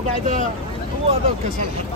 بعد هو هذا الكاس الحق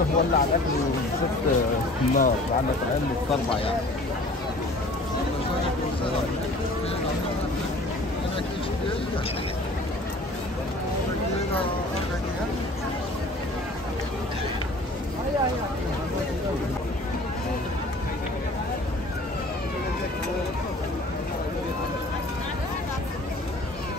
ولع الاكل وشفت النار على الاقل اتطربع آه، يعني.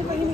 ang painit.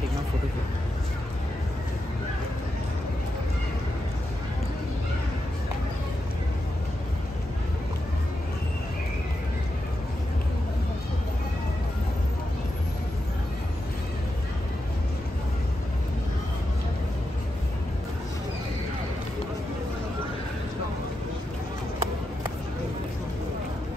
北京土豆饼